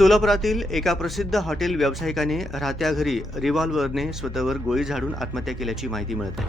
सोलापुरातील एका प्रसिद्ध हॉटेल व्यावसायिकाने राहत्या घरी रिव्हॉल्व्हरने स्वतःवर गोळी झाडून आत्महत्या केल्याची माहिती मिळत आहे.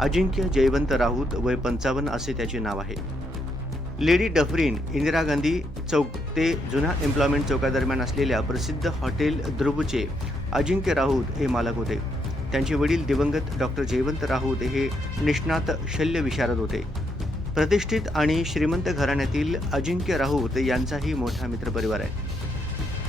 अजिंक्य जयवंत राऊत वय पंचावन्न असे त्याचे नाव आहे. लेडी डफरीन इंदिरा गांधी चौक ते जुना एम्प्लॉयमेंट चौकादरम्यान असलेल्या प्रसिद्ध हॉटेल ध्रुवचे अजिंक्य राऊत हे मालक होते. त्यांचे वडील दिवंगत डॉक्टर जयवंत राऊत हे निष्णात शल्य विशारद होते. प्रतिष्ठित आणि श्रीमंत घराण्यातील अजिंक्य राऊत यांचाही मोठा मित्रपरिवार आहे.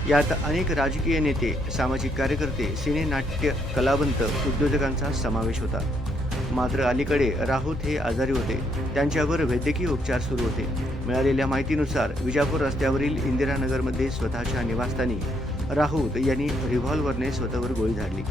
यात अनेक राजकीय नेते सामाजिक कार्यकर्ते सिने नाट्य कलावंत उद्योजकांचा समावेश होता. मात्र अलीकडे राऊत हे आजारी होते. त्यांच्यावर वैद्यकीय उपचार सुरू होते. मिळालेल्या माहितीनुसार विजापूर रस्त्यावरील इंदिरानगरमध्ये स्वतःच्या निवासस्थानी राऊत यांनी रिव्हॉल्व्हरने स्वतःवर गोळी झाडली.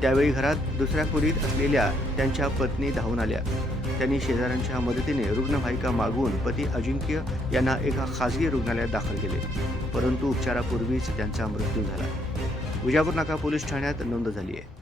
त्यावेळी घरात दुसऱ्या खोलीत असलेल्या त्यांच्या पत्नी धावून आल्या. त्यांनी शेजाऱ्यांच्या मदतीने रुग्णवाहिका मागवून पती अजिंक्य यांना एका खासगी रुग्णालयात दाखल केले. परंतु उपचारापूर्वीच त्यांचा मृत्यू झाला. विजापूर नाका पोलीस ठाण्यात नोंद झाली आहे.